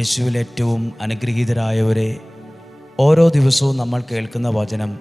യേശുവിൽ ഏറ്റവും അനുഗ്രഹീതരായവരെ ഓരോ ദിവസവും നമ്മൾ കേൾക്കുന്ന വചനം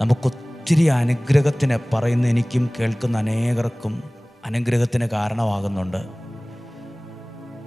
നമുക്കൊത്തിരി അനുഗ്രഹത്തിന് പറയുന്ന എനിക്കും കേൾക്കുന്ന അനേകർക്കും അനുഗ്രഹത്തിന് കാരണമാകുന്നുണ്ട്.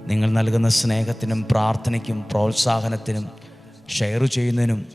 നിങ്ങൾ നൽകുന്ന സ്നേഹത്തിനും പ്രാർത്ഥനയ്ക്കും പ്രോത്സാഹനത്തിനും ഷെയർ ചെയ്യുന്നതിനും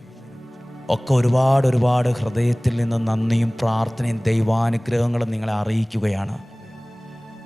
ഒക്കെ ഒരുപാട് ഒരുപാട് ഹൃദയത്തിൽ നിന്ന് നന്ദിയും പ്രാർത്ഥനയും ദൈവാനുഗ്രഹങ്ങളും നിങ്ങളെ അറിയിക്കുകയാണ്.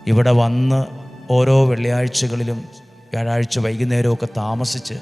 ഇവിടെ വന്ന് ഓരോ വെള്ളിയാഴ്ചകളിലും വ്യാഴാഴ്ച വൈകുന്നേരമൊക്കെ താമസിച്ച്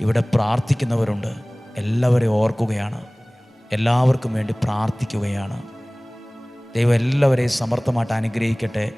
ഇവിടെ പ്രാർത്ഥിക്കുന്നവരുണ്ട്. എല്ലാവരെയും ഓർക്കുകയാണ്. എല്ലാവർക്കും വേണ്ടി പ്രാർത്ഥിക്കുകയാണ്. ദൈവം എല്ലാവരെയും സമർത്ഥമായിട്ട് അനുഗ്രഹിക്കട്ടെ.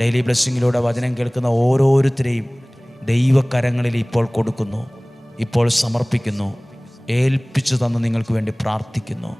ഡെയിലി ബ്ലെസ്സിങ്ങിലൂടെ വചനം കേൾക്കുന്ന ഓരോരുത്തരെയും ദൈവകരങ്ങളിൽ ഇപ്പോൾ കൊടുക്കുന്നു. ഇപ്പോൾ സമർപ്പിക്കുന്നു. ഏൽപ്പിച്ചു തന്ന് നിങ്ങൾക്ക് വേണ്ടി പ്രാർത്ഥിക്കുന്നു.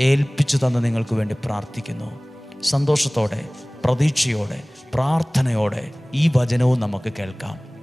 ഏൽപ്പിച്ചു തന്ന് നിങ്ങൾക്ക് വേണ്ടി പ്രാർത്ഥിക്കുന്നു. സന്തോഷത്തോടെ പ്രതീക്ഷയോടെ പ്രാർത്ഥനയോടെ ഈ വചനവും നമുക്ക് കേൾക്കാം.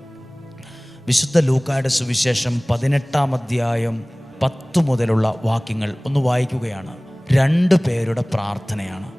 വിശുദ്ധ ലൂക്കായുടെ സുവിശേഷം പതിനെട്ടാം അധ്യായം പത്ത് മുതലുള്ള വാക്യങ്ങൾ ഒന്ന് വായിക്കുകയാണ്. രണ്ട് പേരുടെ പ്രാർത്ഥനയാണ്.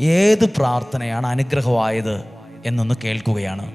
ഏത് പ്രാർത്ഥനയാണ് അനുഗ്രഹമായത് എന്നൊന്ന് കേൾക്കുകയാണ്.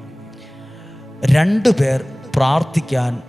രണ്ട് പേർ പ്രാർത്ഥിക്കാൻ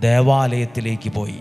ദേവാലയത്തിലേക്ക് പോയി.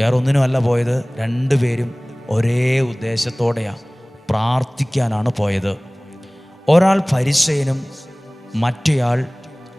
വേറെ ഒന്നിനുമല്ല പോയത് രണ്ടുപേരും ഒരേ ഉദ്ദേശത്തോടെയാണ് പ്രാർത്ഥിക്കാനാണ് പോയത്. ഒരാൾ പരിശയനും മറ്റേയാൾ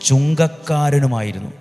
ചുങ്കക്കാരനുമായിരുന്നു.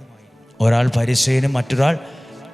ഒരാൾ പരിശേനും മറ്റൊരാൾ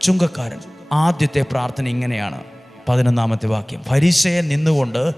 ചുങ്കക്കാരൻ. ആദ്യത്തെ പ്രാർത്ഥന ഇങ്ങനെയാണ്. പതിനൊന്നാമത്തെ വാക്യം. പരിശയൻ നിന്നുകൊണ്ട്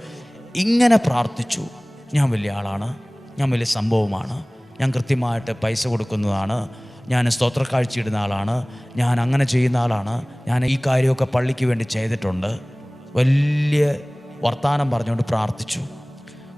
ഇങ്ങനെ പ്രാർത്ഥിച്ചു. ഞാൻ വലിയ ആളാണ്. ഞാൻ വലിയ സംഭവമാണ്. ഞാൻ കൃത്യമായിട്ട് പൈസ കൊടുക്കുന്നതാണ്. ഞാൻ സ്തോത്ര കാഴ്ചയിടുന്ന ആളാണ്. ഞാൻ അങ്ങനെ ചെയ്യുന്ന ആളാണ്. ഞാൻ ഈ കാര്യമൊക്കെ പള്ളിക്ക് വേണ്ടി ചെയ്തിട്ടുണ്ട്. വലിയ വർത്തമാനം പറഞ്ഞുകൊണ്ട് പ്രാർത്ഥിച്ചു.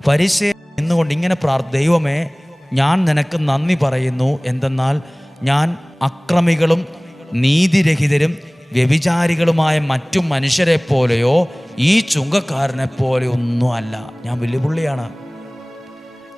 പരിശയൻ നിന്നുകൊണ്ട് ഇങ്ങനെ പ്രാർത്ഥ ദൈവമേ ഞാൻ നിനക്ക് നന്ദി പറയുന്നു എന്തെന്നാൽ ഞാൻ അക്രമികളും നീതിരഹിതരും വ്യഭിചാരികളുമായ മറ്റു മനുഷ്യരെ പോലെയോ ഈ ചുങ്കക്കാരനെ പോലെ ഒന്നും അല്ല. ഞാൻ വെല്ലുവിളിയാണ്.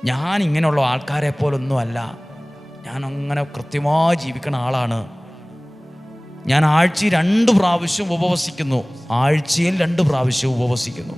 ഞാൻ ഇങ്ങനെയുള്ള ആൾക്കാരെ പോലൊന്നും അല്ല. ഞാൻ അങ്ങനെ കൃത്യമായി ജീവിക്കുന്ന ആളാണ്. ഞാൻ ആഴ്ചയിൽ രണ്ട് പ്രാവശ്യം ഉപവസിക്കുന്നു. ആഴ്ചയിൽ രണ്ട് പ്രാവശ്യം ഉപവസിക്കുന്നു.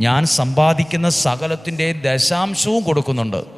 ഞാൻ സമ്പാദിക്കുന്ന സകലത്തിന്റെ ദശാംശവും കൊടുക്കുന്നുണ്ട്.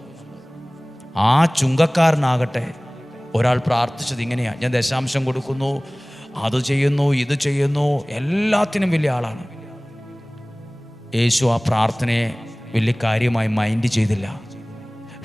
ആ ചുങ്കക്കാരനാകട്ടെ. ഒരാൾ പ്രാർത്ഥിച്ചത് ഇങ്ങനെയാണ് ഞാൻ ദശാംശം കൊടുക്കുന്നു. അത് ചെയ്യുന്നു ഇത് ചെയ്യുന്നു. എല്ലാത്തിനും വലിയ ആളാണ്. യേശു ആ പ്രാർത്ഥനയെ വലിയ കാര്യമായി മൈൻഡ് ചെയ്തില്ല.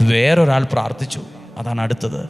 വേറൊരാൾ പ്രാർത്ഥിച്ചു. അതാണ് അടുത്തത്.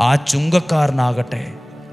ആ ചുങ്കക്കാരനാകട്ടെ.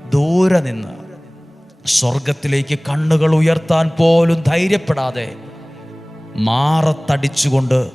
ദൂരെ നിന്ന് സ്വർഗത്തിലേക്ക് കണ്ണുകൾ ഉയർത്താൻ പോലും ധൈര്യപ്പെടാതെ മാറത്തടിച്ചുകൊണ്ട്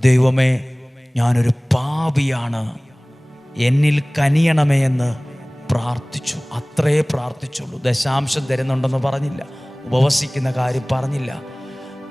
ദൈവമേ ഞാനൊരു പാപിയാണ്. എന്നിൽ കനിയണമേ എന്ന് പ്രാർത്ഥിച്ചു. അത്രേ പ്രാർത്ഥിച്ചുള്ളൂ. ദശാംശം തരുന്നുണ്ടെന്ന് പറഞ്ഞില്ല. ഉപവസിക്കുന്ന കാര്യം പറഞ്ഞില്ല.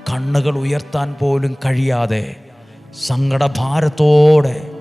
കണ്ണുകൾ ഉയർത്താൻ പോലും കഴിയാതെ സങ്കടഭാരത്തോടെ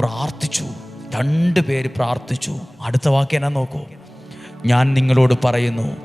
പ്രാർത്ഥിച്ചു. രണ്ട് പേര് പ്രാർത്ഥിച്ചു. അടുത്ത വാക്ക് എന്നാ നോക്കൂ. ഞാൻ നിങ്ങളോട് പറയുന്നു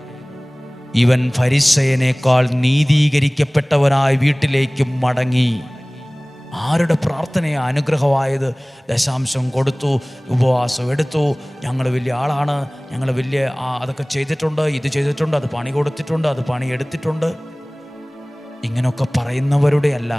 ഇവൻ ഫരിസയനേക്കാൾ നീതീകരിക്കപ്പെട്ടവനായി വീട്ടിലേക്ക് മടങ്ങി. ആരുടെ പ്രാർത്ഥനയെ അനുഗ്രഹമായത്? ദശാംശം കൊടുത്തു ഉപവാസം എടുത്തു. ഞങ്ങൾ വലിയ ആളാണ്. ഞങ്ങൾ വലിയ അതൊക്കെ ചെയ്തിട്ടുണ്ട് ഇത് ചെയ്തിട്ടുണ്ട് അത് പണി കൊടുത്തിട്ടുണ്ട് അത് പണി എടുത്തിട്ടുണ്ട്. ഇങ്ങനെയൊക്കെ പറയുന്നവരുടെ അല്ല.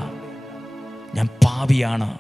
ഞാൻ പാവിയാണ്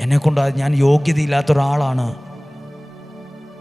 എന്നെക്കൊണ്ട് കൊണ്ട് ഞാൻ യോഗ്യതയില്ലാത്ത ഒരാളാണ്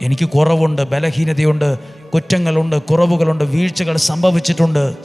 എനിക്ക് കുറവുണ്ട് ബലഹീനതയുണ്ട് കുറ്റങ്ങളുണ്ട് കുറവുകളുണ്ട് വീഴ്ചകൾ സംഭവിച്ചിട്ടുണ്ട്.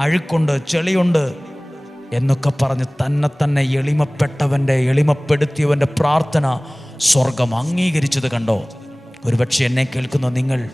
അഴുക്കുണ്ട് ചെളിയുണ്ട്. എന്നൊക്കെ പറഞ്ഞ് തന്നെ തന്നെ എളിമപ്പെട്ടവന്റെ എളിമപ്പെടുത്തിയവന്റെ പ്രാർത്ഥന സ്വർഗം അംഗീകരിച്ചത് കണ്ടോ? ഒരുപക്ഷെ എന്നെ കേൾക്കുന്ന നിങ്ങൾ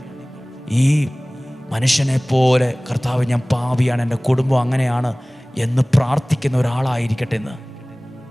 ഈ മനുഷ്യനെ പോലെ കർത്താവ് ഞാൻ പാവിയാണ് എന്റെ കുടുംബം അങ്ങനെയാണ് എന്ന് പ്രാർത്ഥിക്കുന്ന ഒരാളായിരിക്കട്ടെ ഇന്ന്.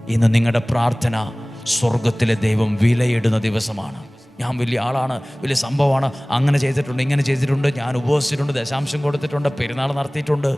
ഇന്ന് നിങ്ങളുടെ പ്രാർത്ഥന സ്വർഗത്തിലെ ദൈവം വിലയിടുന്ന ദിവസമാണ്. ഞാൻ വലിയ ആളാണ് വലിയ സംഭവമാണ്. അങ്ങനെ ചെയ്തിട്ടുണ്ട് ഇങ്ങനെ ചെയ്തിട്ടുണ്ട്. ഞാൻ ഉപവസിച്ചിട്ടുണ്ട് ദശാംശം കൊടുത്തിട്ടുണ്ട് പെരുന്നാൾ നടത്തിയിട്ടുണ്ട്.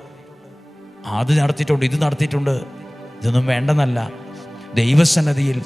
അത് നടത്തിയിട്ടുണ്ട് ഇത് നടത്തിയിട്ടുണ്ട് ഇതൊന്നും വേണ്ടെന്നല്ല. ദൈവസന്നതിയിൽ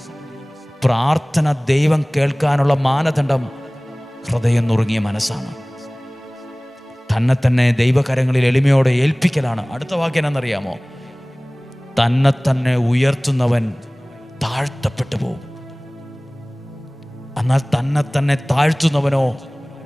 പ്രാർത്ഥന ദൈവം കേൾക്കാനുള്ള മാനദണ്ഡം ഹൃദയം നുറുങ്ങിയ മനസ്സാണ്. തന്നെ തന്നെ ദൈവകരങ്ങളിൽ എളിമയോടെ ഏൽപ്പിക്കലാണ്. അടുത്ത വാക്യം എന്നറിയാമോ തന്നെ തന്നെ ഉയർത്തുന്നവൻ താഴ്ത്തപ്പെട്ടു പോകും എന്നാൽ തന്നെ തന്നെ താഴ്ത്തുന്നവനോ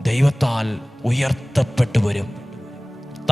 ദൈവത്താൽ ഉയർത്തപ്പെട്ടു വരും.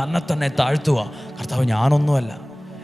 തന്നെ തന്നെ താഴ്ത്തുക. കർത്താവ് ഞാനൊന്നുമല്ല.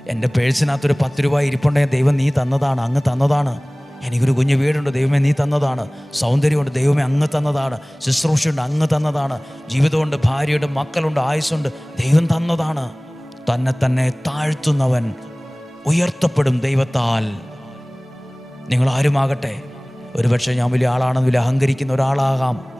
എന്റെ പേഴ്സിനകത്തൊരു പത്ത് രൂപ ഇരിപ്പുണ്ടെങ്കിൽ ദൈവം നീ തന്നതാണ് അങ്ങ് തന്നതാണ്. എനിക്കൊരു കുഞ്ഞു വീടുണ്ട് ദൈവമേ നീ തന്നതാണ്. സൗന്ദര്യമുണ്ട് ദൈവമേ അങ്ങ് തന്നതാണ്. ശുശ്രൂഷയുണ്ട് അങ്ങ് തന്നതാണ്. ജീവിതമുണ്ട് ഭാര്യയുണ്ട് മക്കളുണ്ട് ആയുസ്സുണ്ട് ദൈവം തന്നതാണ്. തന്നെ തന്നെ താഴ്ത്തുന്നവൻ ഉയർത്തപ്പെടും ദൈവത്താൽ. നിങ്ങൾ ആരുമാകട്ടെ ഒരുപക്ഷെ ഞാൻ വലിയ ആളാണെന്ന് വലിയ അഹങ്കരിക്കുന്ന ഒരാളാകാം.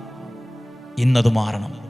ഇന്നത് മാറണം.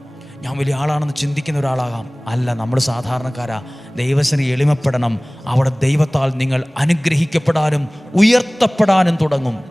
ഞാൻ വലിയ ആളാണെന്ന് ചിന്തിക്കുന്ന ഒരാളാകാം. അല്ല നമ്മൾ സാധാരണക്കാരാ. ദൈവത്തിന് എളിമപ്പെടണം. അവിടെ ദൈവത്താൽ നിങ്ങൾ അനുഗ്രഹിക്കപ്പെടാനും ഉയർത്തപ്പെടാനും തുടങ്ങും.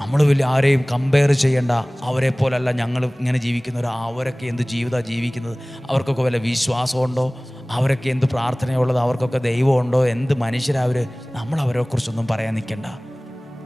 നമ്മൾ വലിയ ആരെയും കമ്പയർ ചെയ്യേണ്ട. അവരെ പോലല്ല ഞങ്ങൾ ഇങ്ങനെ ജീവിക്കുന്നവർ അവരൊക്കെ എന്ത് ജീവിതമാണ് ജീവിക്കുന്നത്? അവർക്കൊക്കെ വല്ല വിശ്വാസമുണ്ടോ? അവരൊക്കെ എന്ത് പ്രാർത്ഥനയുള്ളത്? അവർക്കൊക്കെ ദൈവമുണ്ടോ? എന്ത് മനുഷ്യരവർ നമ്മൾ അവരെക്കുറിച്ചൊന്നും പറയാൻ നിൽക്കണ്ട.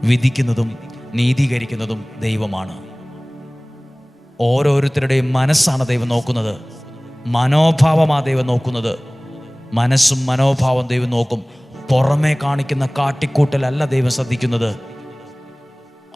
വിധിക്കുന്നതും നീതീകരിക്കുന്നതും ദൈവമാണ്. ഓരോരുത്തരുടെയും മനസ്സാണ് ദൈവം നോക്കുന്നത്. മനോഭാവമാണ് ദൈവം നോക്കുന്നത്. മനസ്സും മനോഭാവം ദൈവം നോക്കും. പുറമേ കാണിക്കുന്ന കാട്ടിക്കൂട്ടലല്ല ദൈവം ശ്രദ്ധിക്കുന്നത്.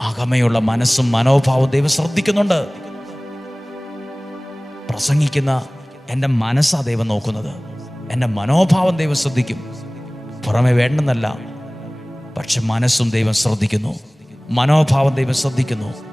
അകമയുള്ള മനസ്സും മനോഭാവവും ദൈവം ശ്രദ്ധിക്കുന്നുണ്ട്. പ്രസംഗിക്കുന്ന എന്റെ മനസ്സാ ദൈവം നോക്കുന്നത്. എന്റെ മനോഭാവം ദൈവം ശ്രദ്ധിക്കും. പുറമെ വേണ്ടെന്നല്ല പക്ഷെ മനസ്സും ദൈവം ശ്രദ്ധിക്കുന്നു. മനോഭാവം ദൈവം ശ്രദ്ധിക്കുന്നു.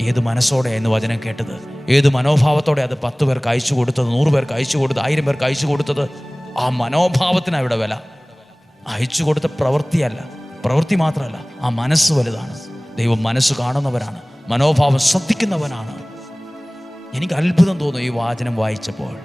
ഏത് മനസ്സോടെയായിരുന്നു വചനം കേട്ടത്? ഏത് മനോഭാവത്തോടെ അത് പത്ത് പേർക്ക് അയച്ചു കൊടുത്തത് നൂറ് പേർക്ക് അയച്ചു കൊടുത്തത് ആയിരം പേർക്ക് അയച്ചു കൊടുത്തത്? ആ മനോഭാവത്തിനാണ് ഇവിടെ വില. അയച്ചു കൊടുത്ത പ്രവൃത്തിയല്ല പ്രവൃത്തി മാത്രമല്ല ആ മനസ്സ് വലുതാണ്. ദൈവം മനസ്സ് കാണുന്നവരാണ് മനോഭാവം ശ്രദ്ധിക്കുന്നവനാണ്. എനിക്ക് അത്ഭുതം തോന്നുന്നു ഈ വാചനം വായിച്ചപ്പോൾ.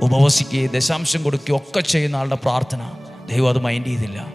ഉപവസിക്കുകയും ദശാംശം കൊടുക്കുകയും ഒക്കെ ചെയ്യുന്ന ആളുടെ പ്രാർത്ഥന ദൈവം അത് മൈൻഡ് ചെയ്തില്ല.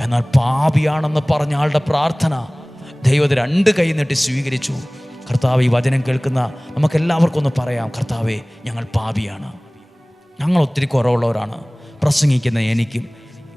എന്നാൽ പാപിയാണെന്ന് പറഞ്ഞ ആളുടെ പ്രാർത്ഥന ദൈവം അത് രണ്ട് കൈ നീട്ടി സ്വീകരിച്ചു. കർത്താവ് ഈ വചനം കേൾക്കുന്ന നമുക്കെല്ലാവർക്കും ഒന്ന് പറയാം കർത്താവെ ഞങ്ങൾ പാപിയാണ്. ഞങ്ങൾ ഒത്തിരി കുറവുള്ളവരാണ്. പ്രസംഗിക്കുന്ന എനിക്കും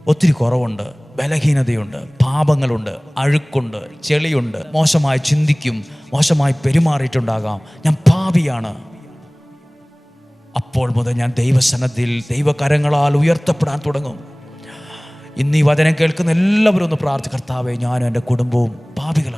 ഒത്തിരി കുറവുണ്ട്. ബലഹീനതയുണ്ട്. പാപങ്ങളുണ്ട്. അഴുക്കുണ്ട്. ചെളിയുണ്ട്. മോശമായി ചിന്തിക്കും. മോശമായി പെരുമാറിയിട്ടുണ്ടാകാം. ഞാൻ പാപിയാണ്. അപ്പോൾ മുതൽ ഞാൻ ദൈവസന്നദ്ധിയിൽ ദൈവകരങ്ങളാൽ ഉയർത്തപ്പെടാൻ തുടങ്ങും. ഇന്ന് ഈ വചനം കേൾക്കുന്ന എല്ലാവരും ഒന്ന് പ്രാർത്ഥി കർത്താവെ ഞാനും എന്റെ കുടുംബവും പാപികളാണ്.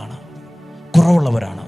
കുറവുള്ളവരാണ്.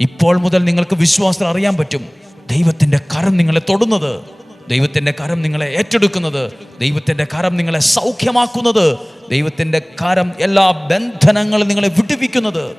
ഇപ്പോൾ മുതൽ നിങ്ങൾക്ക് വിശ്വാസത്തിൽ അറിയാൻ പറ്റും. ദൈവത്തിന്റെ കരം നിങ്ങളെ തൊടുന്നത് ദൈവത്തിന്റെ കരം നിങ്ങളെ ഏറ്റെടുക്കുന്നത് ദൈവത്തിന്റെ കരം നിങ്ങളെ സൗഖ്യമാക്കുന്നത് ദൈവത്തിന്റെ കരം എല്ലാ ബന്ധനങ്ങളും നിങ്ങളെ വിടുവിക്കുന്നത്.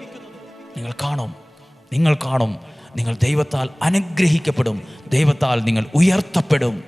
നിങ്ങൾ കാണും നിങ്ങൾ കാണും നിങ്ങൾ ദൈവത്താൽ അനുഗ്രഹിക്കപ്പെടും ദൈവത്താൽ നിങ്ങൾ ഉയർത്തപ്പെടും.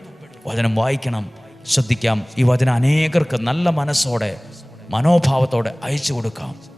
വചനം വായിക്കണം ശ്രദ്ധിക്കാം. ഈ വചനം അനേകർക്ക് നല്ല മനസ്സോടെ മനോഭാവത്തോടെ അയച്ചു കൊടുക്കാം.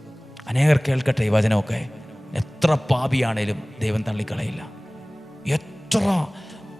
അനേകർ കേൾക്കട്ടെ ഈ വചനമൊക്കെ. എത്ര പാപിയാണേലും ദൈവം തള്ളിക്കളയില്ല. എത്ര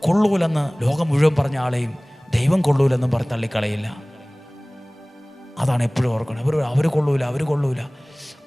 കൊള്ളൂലെന്ന് ലോകം മുഴുവൻ പറഞ്ഞ ആളെയും ദൈവം കൊള്ളൂലെന്നും പറഞ്ഞ് തള്ളിക്കളയില്ല. അതാണ് എപ്പോഴും ഓർക്കണം. അവർ അവർ കൊള്ളൂല അവർ കൊള്ളൂല.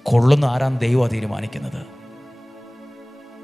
കൊള്ളുന്ന ആരാണ് ദൈവം തീരുമാനിക്കുന്നത്.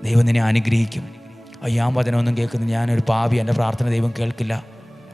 ദൈവം നിന്നെ അനുഗ്രഹിക്കും. അയ്യാൻ വചനമൊന്നും കേൾക്കുന്നു ഞാനൊരു പാപി എന്റെ പ്രാർത്ഥന ദൈവം കേൾക്കില്ല.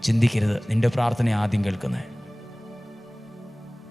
ചിന്തിക്കരുത്. നിന്റെ പ്രാർത്ഥന ആദ്യം കേൾക്കുന്നത്.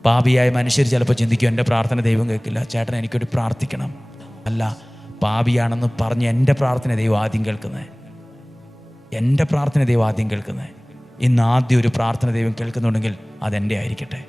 പാപിയായ മനുഷ്യർ ചിലപ്പോൾ ചിന്തിക്കും എന്റെ പ്രാർത്ഥന ദൈവം കേൾക്കില്ല. ചേട്ടൻ എനിക്കൊരു പ്രാർത്ഥിക്കണം. അല്ല പാപിയാണെന്ന് പറഞ്ഞ് എന്റെ പ്രാർത്ഥന ദൈവം ആദ്യം കേൾക്കുന്നത് എന്റെ പ്രാർത്ഥന ദൈവം ആദ്യം കേൾക്കുന്നത് ഇന്ന് ആദ്യം ഒരു പ്രാർത്ഥന ദൈവം കേൾക്കുന്നുണ്ടെങ്കിൽ അതെന്റെ ആയിരിക്കട്ടെ.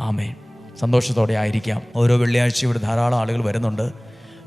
ആമേ സന്തോഷത്തോടെ ആയിരിക്കാം. ഓരോ വെള്ളിയാഴ്ച ഇവിടെ ധാരാളം ആളുകൾ വരുന്നുണ്ട്.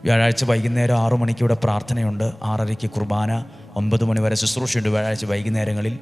വ്യാഴാഴ്ച വൈകുന്നേരം ആറു മണിക്ക് ഇവിടെ പ്രാർത്ഥനയുണ്ട്. ആറരയ്ക്ക് കുർബാന ഒമ്പത് മണി വരെ ശുശ്രൂഷയുണ്ട് വ്യാഴാഴ്ച വൈകുന്നേരങ്ങളിൽ.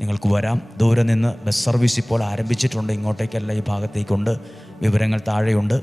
നിങ്ങൾക്ക് വരാം. ദൂരെ നിന്ന് ബസ് സർവീസ് ഇപ്പോൾ ആരംഭിച്ചിട്ടുണ്ട്. ഇങ്ങോട്ടേക്കല്ല ഈ ഭാഗത്തേക്കുണ്ട്. വിവരങ്ങൾ താഴെയുണ്ട്.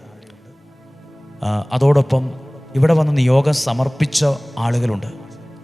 അതോടൊപ്പം ഇവിടെ വന്ന് നിയോഗം സമർപ്പിച്ച ആളുകളുണ്ട്.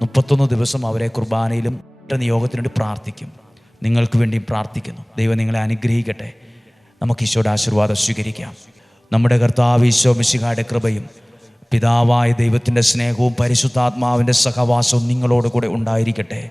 മുപ്പത്തൊന്ന് ദിവസം അവരെ കുർബാനയിലും നിയോഗത്തിന് വേണ്ടി പ്രാർത്ഥിക്കും. നിങ്ങൾക്ക് വേണ്ടി പ്രാർത്ഥിക്കുന്നു. ദൈവം നിങ്ങളെ അനുഗ്രഹിക്കട്ടെ. നമുക്ക് ഈശോയുടെ ആശീർവാദം സ്വീകരിക്കാം. നമ്മുടെ കർത്താവ് ഈശോ മിശിഹായുടെ കൃപയും പിതാവായ ദൈവത്തിന്റെ സ്നേഹവും പരിശുദ്ധാത്മാവിന്റെ സഹവാസവും നിങ്ങളോട് കൂടെ ഉണ്ടായിരിക്കട്ടെ.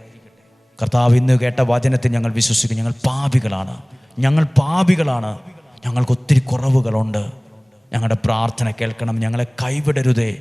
കർത്താവ് ഇന്ന് കേട്ട വചനത്തെ ഞങ്ങൾ വിശ്വസിക്കും ഞങ്ങൾ പാപികളാണ്. ഞങ്ങൾ പാപികളാണ്. ഞങ്ങൾക്ക് ഒത്തിരി കുറവുകളുണ്ട്. ഞങ്ങളുടെ പ്രാർത്ഥന കേൾക്കണം. ഞങ്ങളെ കൈവിടരുതേ.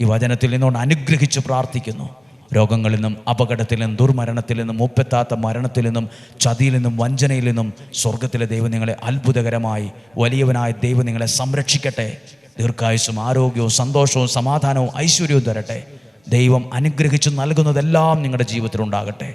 ഈ വചനത്തിൽ നിന്നുകൊണ്ട് അനുഗ്രഹിച്ച് പ്രാർത്ഥിക്കുന്നു. രോഗങ്ങളിൽ നിന്നും അപകടത്തിൽ നിന്നും ദുർമരണത്തിൽ നിന്നും ഒപ്പെത്താത്ത മരണത്തിൽ നിന്നും ചതിയിൽ നിന്നും വഞ്ചനയിൽ നിന്നും സ്വർഗത്തിലെ ദൈവം നിങ്ങളെ അത്ഭുതകരമായി വലിയവനായ ദൈവം നിങ്ങളെ സംരക്ഷിക്കട്ടെ. ദീർഘായുസും ആരോഗ്യവും സന്തോഷവും സമാധാനവും ഐശ്വര്യവും തരട്ടെ. ദൈവം അനുഗ്രഹിച്ചു നൽകുന്നതെല്ലാം നിങ്ങളുടെ ജീവിതത്തിൽ ഉണ്ടാകട്ടെ.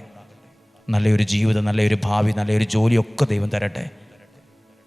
നല്ലൊരു ജീവിതം നല്ലൊരു ഭാവി നല്ലൊരു ജോലിയൊക്കെ ദൈവം തരട്ടെ.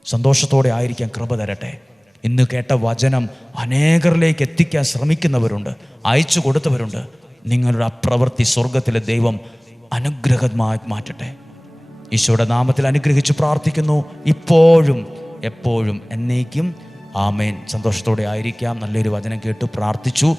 സന്തോഷത്തോടെ ആയിരിക്കാൻ കൃപ തരട്ടെ. ഇന്ന് കേട്ട വചനം അനേകരിലേക്ക് എത്തിക്കാൻ ശ്രമിക്കുന്നവരുണ്ട് അയച്ചു കൊടുത്തവരുണ്ട്. നിങ്ങളുടെ ആ പ്രവൃത്തി സ്വർഗത്തിലെ ദൈവം അനുഗ്രഹമായി മാറ്റട്ടെ. ഈശോയുടെ നാമത്തിൽ അനുഗ്രഹിച്ച് പ്രാർത്ഥിക്കുന്നു. ഇപ്പോഴും എപ്പോഴും എന്നേക്കും ആമേൻ. സന്തോഷത്തോടെ ആയിരിക്കാം. നല്ലൊരു വചനം കേട്ടു പ്രാർത്ഥിച്ചു.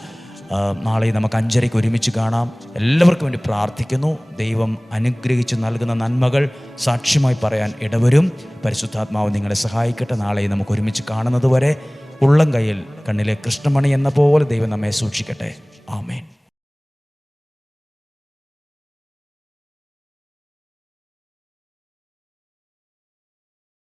നാളെ നമുക്ക് അഞ്ചരയ്ക്ക് ഒരുമിച്ച് കാണാം. എല്ലാവർക്കും വേണ്ടി പ്രാർത്ഥിക്കുന്നു. ദൈവം അനുഗ്രഹിച്ച് നൽകുന്ന നന്മകൾ സാക്ഷ്യമായി പറയാൻ ഇടവരും. പരിശുദ്ധാത്മാവ് നിങ്ങളെ സഹായിക്കട്ടെ. നാളെ നമുക്ക് ഒരുമിച്ച് കാണുന്നത് വരെ ഉള്ളം കയ്യിൽ കണ്ണിലെ കൃഷ്ണമണി എന്ന പോലെ ദൈവം നമ്മെ സൂക്ഷിക്കട്ടെ. ആമേൻ.